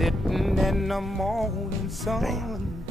Sitting in the morning sun.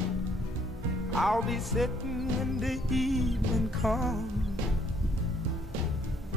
I'll be sitting when the evening comes.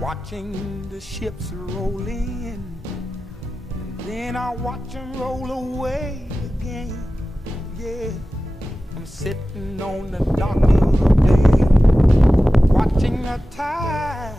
Watching the ships roll in. And then I'll watch them roll away again. Yeah. I'm sitting on the dock of the bay. Watching the tide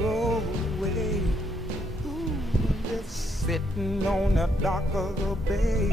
roll away. Ooh, just sitting on the dock of the bay,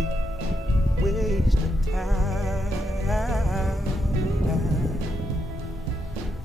wasting time.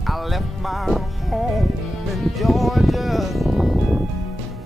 I left my home in Georgia,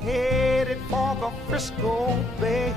headed for the Frisco Bay.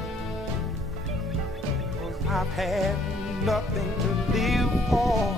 Cause I've had nothing to live for,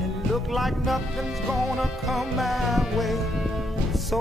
and look like nothing's gonna come my way. So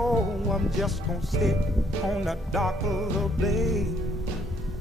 I'm just gonna sit on the dock of the bay,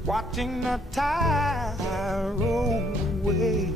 watching the tide roll away.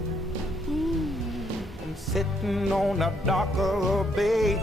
I'm sitting on the dock of the bay,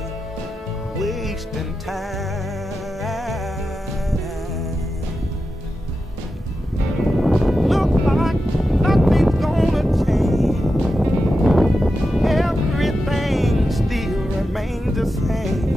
wasting time. Look like nothing's gonna change. Everything still remains the same.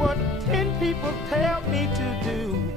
What ten people tell me to do.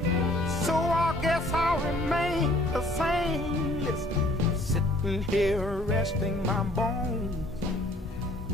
So I guess I'll remain the same. Listen, sitting here resting my bones.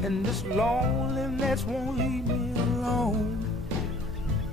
And this loneliness won't leave me alone.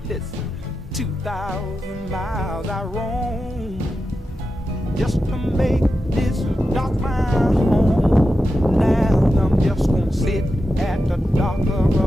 Listen, 2,000 miles I roam just to make this dock my home. Now I'm just gonna sit at the dock of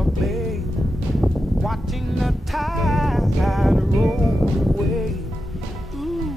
watching the tide roll away. Ooh,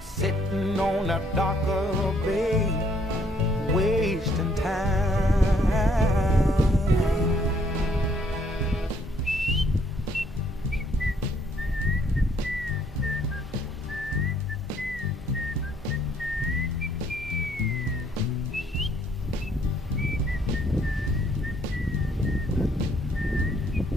sitting on the dock